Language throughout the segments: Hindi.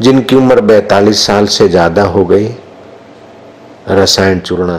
जिनकी उम्र बैतालीस साल से ज़्यादा हो गई। रसायन चूर्ण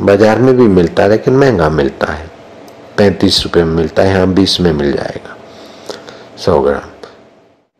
बाज़ार में भी मिलता है, लेकिन महँगा मिलता है। पैंतीस रुपए में मिलता है, यहाँ बीस में मिल जाएगा, सौ ग्राम।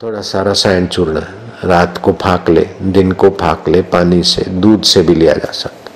थोड़ा सा रसायन चूर्ण रात को फाक ले, दिन को फाक ले, पानी से, दूध से भी लिया जा सकता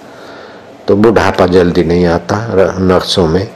तो बुढ़ापा जल्दी नहीं आता नक्शों में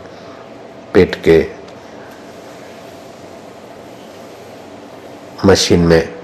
पेट के मशीन में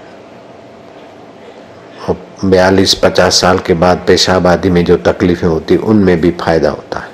बयालीस, पचास साल के बाद पेशाब आदि में जो तकलीफें होती, उनमें भी फ़ायदा होता है।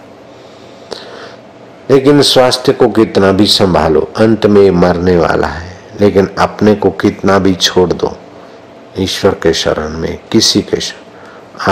लेकिन स्वास्थ्य को कितना भी संभालो, अंत में मरने वाला है। लेकिन अपने को कितना भी छोड़ दो, ईश्वर के शरण में, किसी के शरण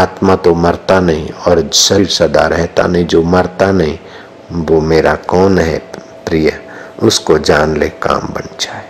आत्मा तो मरता नहीं और शरीर सदा रहता नहीं। जो मरता नहीं, वो मेरा कौन है प्रिय? उसको जान ले, काम बन जाए।